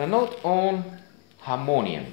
a note on Harmonium,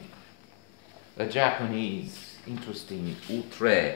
a Japanese interesting outre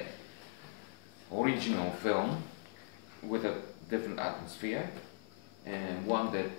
original film with a different atmosphere and one that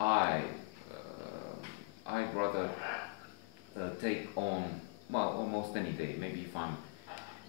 I uh, I'd rather uh, take on well almost any day. Maybe if I'm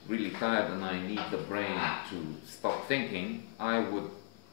really tired and I need the brain to stop thinking I would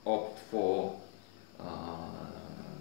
opt for uh,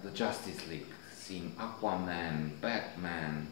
the Justice League seeing Aquaman, Batman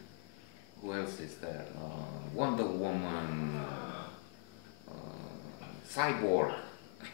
who else is there? Uh, Wonder Woman, uh, uh, Cyborg,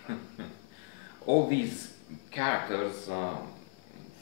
all these characters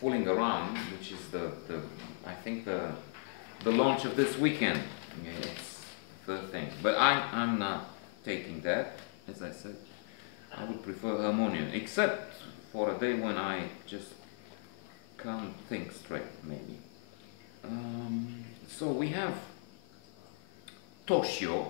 fooling around, which is the, the I think the the launch of this weekend. It's the thing, but I'm I'm not taking that. As I said, I would prefer Harmonium, except for a day when I just can't think straight, maybe. Um, so we have Toshio,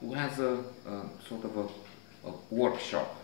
who has a, a sort of a, a, workshop,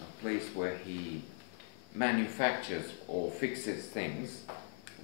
a place where he manufactures or fixes things,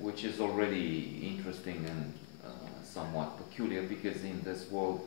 which is already interesting and uh, somewhat peculiar because in this world,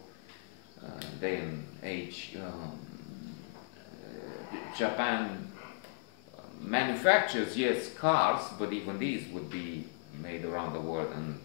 uh, day and age, um, uh, Japan manufactures, yes, cars, but even these would be made around the world and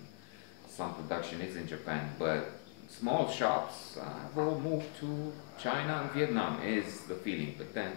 some production is in Japan, but small shops uh, have all moved to China and Vietnam is the feeling, but then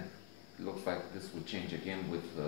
it looks like this would change again with uh,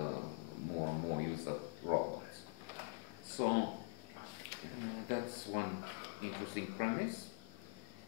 more and more use of robots. So uh, that's one interesting premise.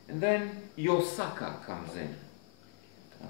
And then Yosaka comes in. Uh,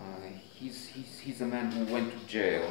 he's, he's, he's a man who went to jail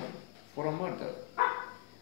for a murder.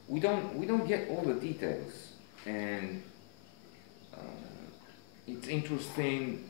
We don't, we don't get all the details and it's interesting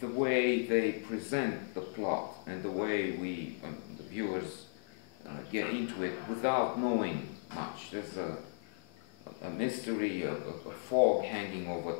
the way they present the plot and the way we, um, the viewers, uh, get into it without knowing much. There's a, a mystery, a, a, fog hanging over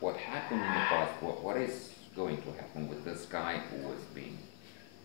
what happened in the past, what, what is going to happen with this guy who was being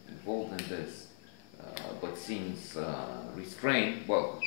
involved in this, uh, but seems uh, restrained. Well,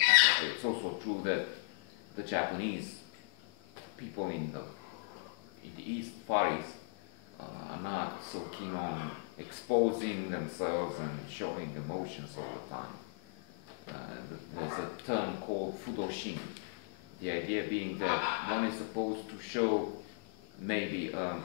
it's also true that the Japanese people in the in the East, Far East, uh, are not so keen on exposing themselves and showing emotions all the time. Uh, there's a term called fudoshin, the idea being that one is supposed to show maybe um,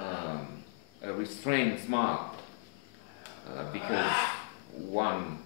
um, a restrained smile uh, because one,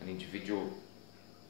an individual,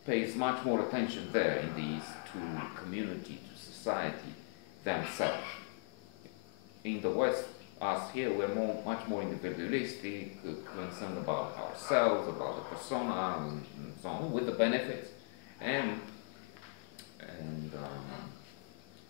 pays much more attention there in the East to community, to society, themselves. In the West, us here, we're more, much more individualistic, concerned about ourselves, about the persona, and, so on, with the benefits and and um,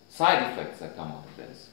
side effects that come out of this.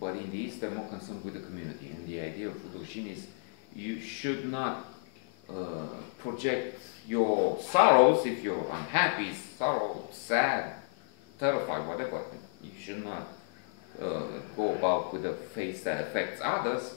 But in the East, they're more concerned with the community. And the idea of Fudoshin is you should not uh, project your sorrows if you're unhappy, sorrow, sad, terrified, whatever. You should not uh, go about with a face that affects others.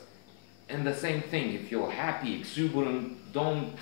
And the same thing, if you're happy, exuberant, don't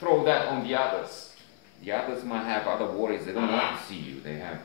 throw that on the others. The others might have other worries, they don't want to see you. They have,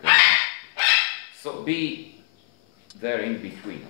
so be there in between.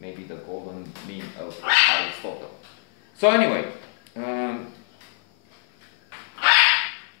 Maybe the golden mean of Aristotle. So anyway, um,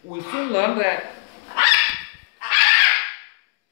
we soon learn that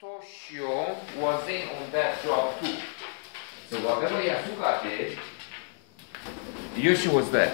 Toshio was in on that job too. So whatever Yasuka did, Yoshi was there.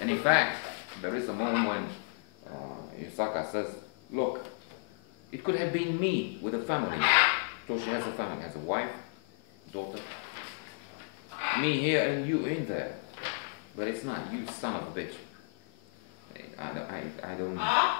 And in fact, there is a moment when uh, says, look, it could have been me with a family. Toshi has a family, has a wife, daughter. Me here and you in there. But it's not, you son of a bitch. I, I, I don't, uh,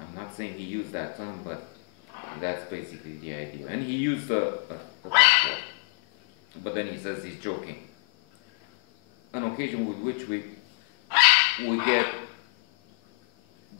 I'm not saying he used that term, but that's basically the idea. And he used a, a, a but then he says he's joking. An occasion with which we we get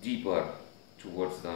deeper towards the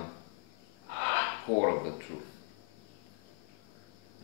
core of the truth.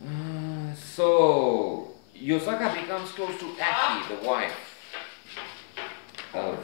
Uh, so Yosaka becomes close to Aki, the wife of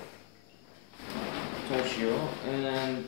Toshio, and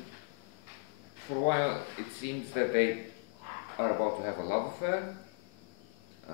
for a while it seems that they are about to have a love affair. Uh,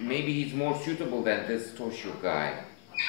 maybe he's more suitable than this Toshio guy.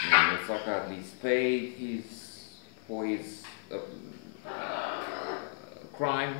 You know, Yosaka at least paid his for his uh, crime.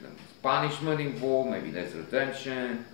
There's punishment involved. Maybe there's redemption,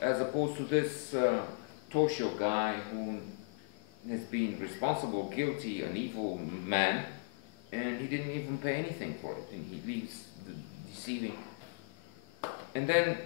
as opposed to this uh, Toshio guy who has been responsible, guilty, an evil man, and he didn't even pay anything for it, and he leaves the deceiving. And then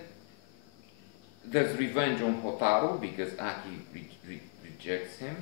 there's revenge on Hotaru because Aki re- re- rejects him.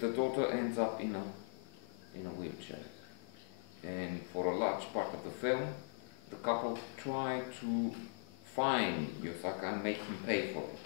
The daughter ends up in a in a wheelchair, and for a large part of the film, the couple try to find Yosaka and make him pay for it.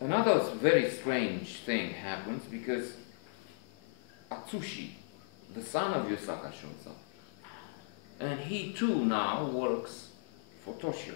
Another very strange thing happens because Atsushi, the son of Yosaka, shows. And he too now works for Toshio.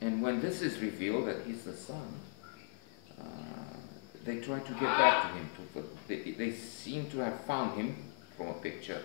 And when this is revealed that he's the son, uh, they try to get back to him. To, they, they seem to have found him from a picture.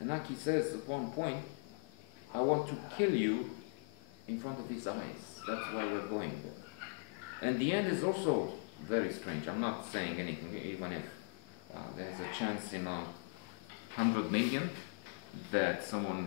And Aki says at one point, I want to kill you in front of his eyes. That's why we're going there. And the end is also very strange. I'm not saying anything, even if uh, there's a chance in a hundred million that someone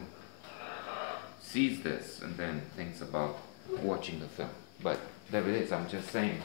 sees this and then thinks about watching the film. But there it is. I'm just saying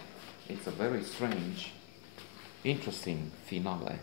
it's a very strange, interesting finale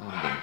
ending.